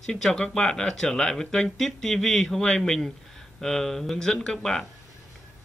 Xin chào các bạn đã trở lại với kênh Tít TV. Hôm nay mình uh, hướng dẫn các bạn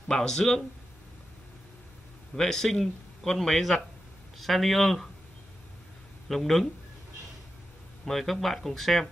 bảo dưỡng vệ sinh con máy giặt Sanio lồng đứng. Mời các bạn cùng xem.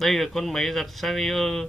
Đây là con máy giặt Sanio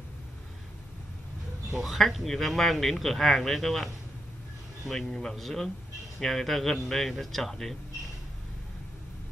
của khách người ta mang đến cửa hàng đấy các bạn. Mình bảo dưỡng nhà người ta gần đây người ta chở đến.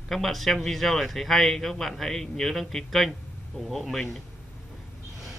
Các bạn xem video này thấy hay các bạn hãy nhớ đăng ký kênh ủng hộ mình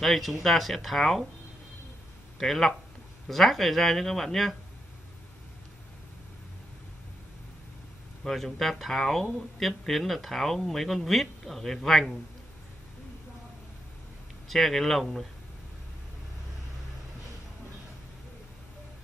đây chúng ta sẽ tháo cái lọc rác này ra nhé các bạn nhé. Rồi chúng ta tháo tiếp đến là tháo mấy con vít ở cái vành che cái lồng này.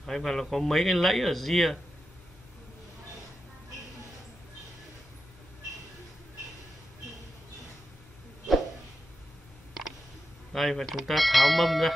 Đấy, và nó có mấy cái lẫy ở ria đây và chúng ta tháo mâm ra.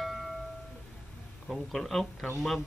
Có một con ốc tháo mâm.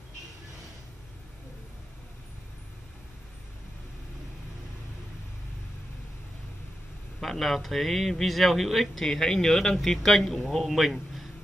Bạn nào thấy video hữu ích thì hãy nhớ đăng ký kênh ủng hộ mình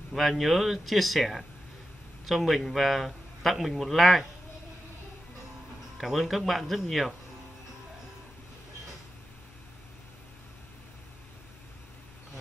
và nhớ chia sẻ cho mình và tặng mình một like. Cảm ơn các bạn rất nhiều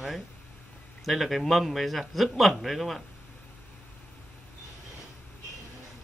đấy đây là cái mâm ấy ra. Rất bẩn đấy các bạn.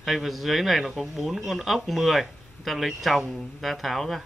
Đây và dưới này nó có bốn con ốc 10 ta lấy chồng ta tháo ra.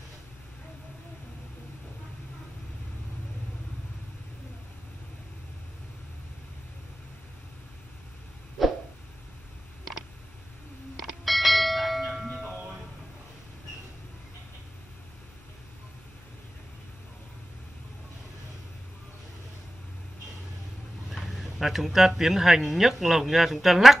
Là chúng ta tiến hành nhấc lồng ra, chúng ta lắc.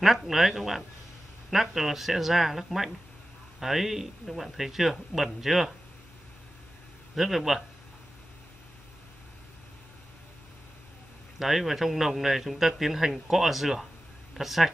Lắc, đấy, các bạn. Lắc là sẽ ra, lắc mạnh. Đấy, các bạn thấy chưa? Bẩn chưa? Rất là bẩn. Đấy, và trong lồng này chúng ta tiến hành cọ rửa, thật sạch.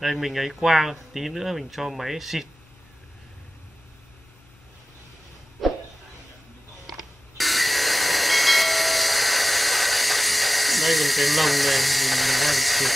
Đây, mình ấy qua tí nữa mình cho máy xịt đây là cái lồng này mình đang xịt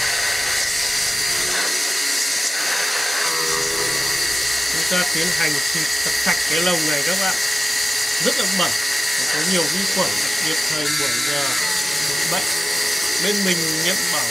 chúng ta tiến hành xịt thật sạch cái lồng này các bạn. Rất là bẩn có nhiều vi khuẩn, đặc biệt thời buổi giờ bệnh. Bên mình nhận bảo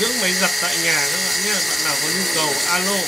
dưỡng máy giặt tại nhà các bạn nhé. Bạn nào có nhu cầu, alo,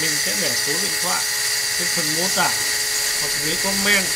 mình sẽ để số điện thoại trên phần mô tả hoặc dưới comment.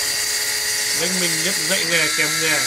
Bên mình nhận dạy nghề, kèm nghề.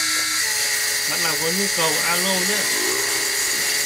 Bạn nào có nhu cầu, alo nhé.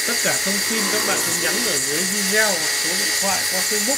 Tất cả thông tin các bạn cứ nhắn ở dưới video hoặc số điện thoại qua facebook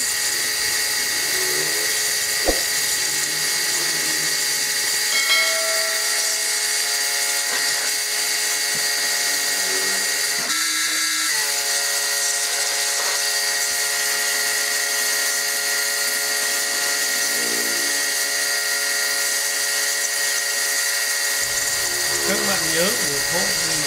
các bạn nhớ ủng hộ mình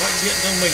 gọi điện cho mình,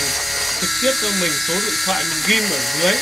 trực tiếp cho mình số điện thoại mình ghim ở dưới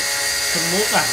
phần mô tả.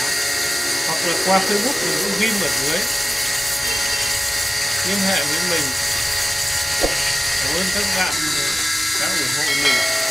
Hoặc là qua facebook mình cũng ghim ở dưới. Liên hệ với mình. Cảm ơn các bạn đã ủng hộ mình.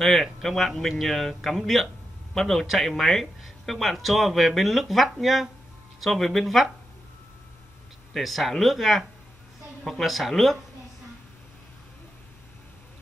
Đây các bạn mình ờ, cắm điện, bắt đầu chạy máy. Các bạn cho về bên nước vắt nhá. Cho về bên vắt. Để xả nước ra. Hoặc là xả nước.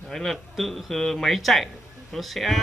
Đấy là tự ờ, máy chạy. Nó sẽ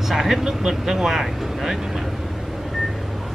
xả hết nước bẩn ra ngoài. Đấy, các bạn.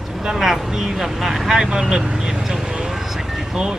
Chúng ta làm đi làm lại hai ba lần nhìn trong nó sạch thì thôi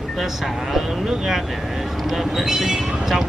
chúng ta xả nước ra để chúng ta vệ sinh trong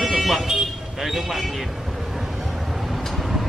rất là bẩn. Đây các bạn nhìn.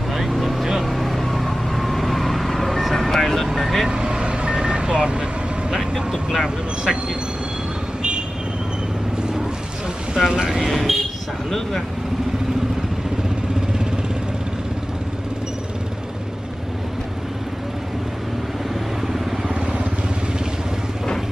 Đấy được chưa? Xả vài lần là hết. Đấy, còn này lại tiếp tục làm cho nó sạch đi. Xong chúng ta lại ờ, xả nước ra.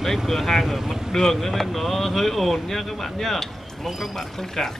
Đấy cửa hàng ở mặt đường nên nó hơi ồn nha các bạn nhá. Mong các bạn thông cảm.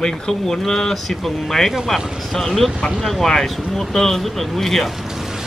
Mình không muốn ờ, xịt bằng máy các bạn sợ nước bắn ra ngoài xuống motor rất là nguy hiểm.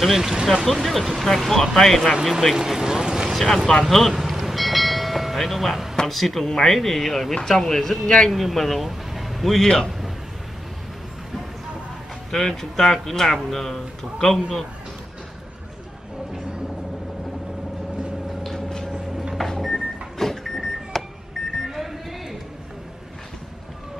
Cho nên chúng ta tốt nhất là chúng ta cọ tay làm như mình thì nó sẽ an toàn hơn. Đấy các bạn còn xịt bằng máy thì ở bên trong này rất nhanh nhưng mà nó nguy hiểm. Cho nên chúng ta cứ làm ờ, thủ công thôi.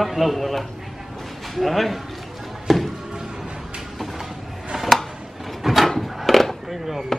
Lắp lồng vào là đấy. Cái nhòm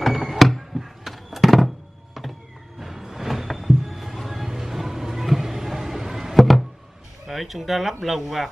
đấy, chúng ta lắp lồng vào.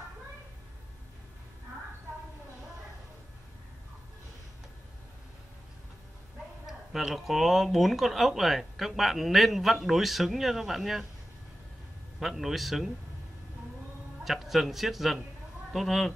Và nó có bốn con ốc này. Các bạn nên vặn đối xứng nha các bạn nhé vặn đối xứng chặt dần siết dần tốt hơn.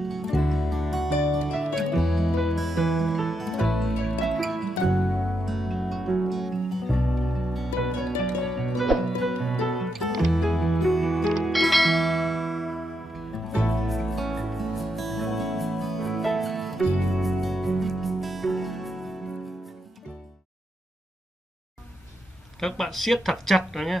Các bạn siết thật chặt đó nhé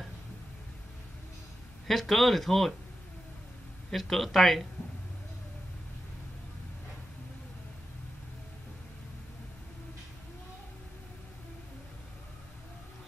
hết cỡ thì thôi. Hết cỡ tay.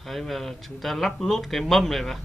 Đấy, và chúng ta lắp lốt cái mâm này vào.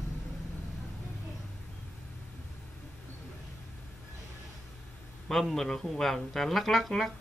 Mâm mà nó không vào, chúng ta lắc lắc lắc.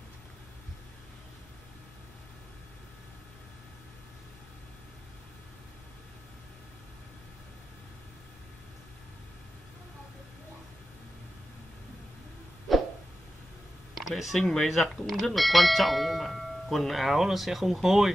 Vệ sinh máy giặt cũng rất là quan trọng các bạn. Quần áo nó sẽ không hôi.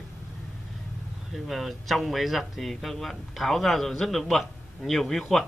Và trong máy giặt thì các bạn tháo ra rồi rất là bẩn, nhiều vi khuẩn,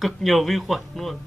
cực nhiều vi khuẩn luôn.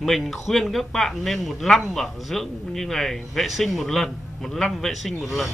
Mình khuyên các bạn nên một năm ở dưỡng như này, vệ sinh một lần, một năm vệ sinh một lần.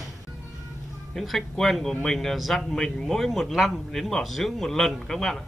Những khách quen của mình là dặn mình mỗi một năm đến bảo dưỡng một lần các bạn ạ.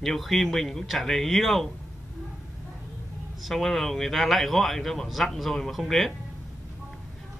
Nhiều khi mình cũng chả để ý đâu xong bắt đầu người ta lại gọi, người ta bảo dặn rồi mà không đến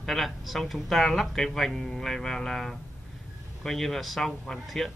đây là xong chúng ta lắp cái vành này vào là coi như là xong, hoàn thiện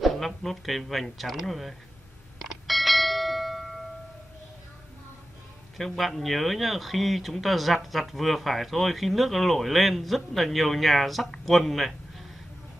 lắp nốt cái vành chắn rồi này. các bạn nhớ nhá, khi chúng ta giặt giặt vừa phải thôi, khi nước nó nổi lên, rất là nhiều nhà dắt quần này,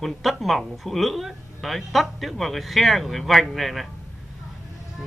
quần tất mỏng của phụ nữ ấy đấy, tất tiếp vào cái khe của cái vành này này.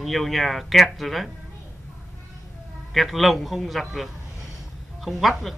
Nhiều nhà kẹt rồi đấy. Kẹt lồng không giặt được. Không vắt được.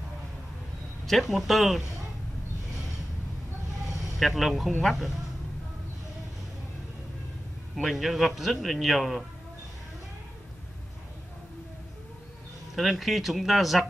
Chết motor. Kẹt lồng không vắt được. Mình đã gặp rất là nhiều rồi. Cho nên khi chúng ta giặt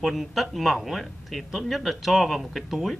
quần tất mỏng ấy, thì tốt nhất là cho vào một cái túi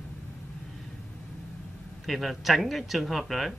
thì là tránh cái trường hợp đấy.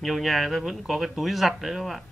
Nhiều nhà ta vẫn có cái túi giặt đấy các bạn.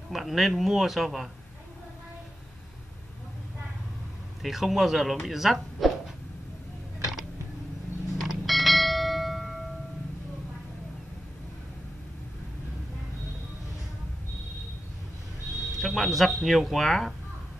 Các bạn nên mua cho vào. Thì không bao giờ nó bị rắt. Các bạn giặt nhiều quá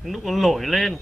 lúc nó nổi lên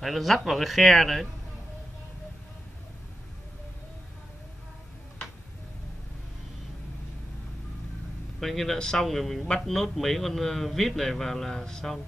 đấy, nó dắt vào cái khe đấy. Coi như đã xong rồi mình bắt nốt mấy con ờ, vít này vào là xong.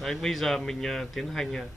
Đấy bây giờ mình uh, tiến hành uh,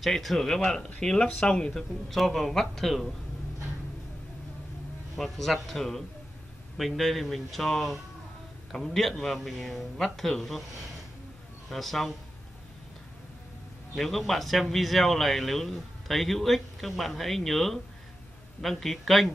chạy thử các bạn khi lắp xong thì tôi cũng cho vào vắt thử hoặc giặt thử. Mình đây thì mình cho cắm điện và mình vắt thử thôi. Là xong nếu các bạn xem video này, nếu thấy hữu ích, các bạn hãy nhớ đăng ký kênh,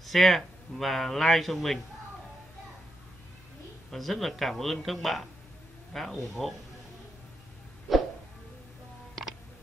share và like cho mình. Và rất là cảm ơn các bạn đã ủng hộ.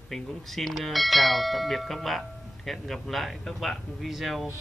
Mình cũng xin ờ, chào tạm biệt các bạn. Hẹn gặp lại các bạn video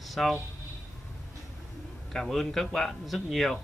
sau. Cảm ơn các bạn rất nhiều.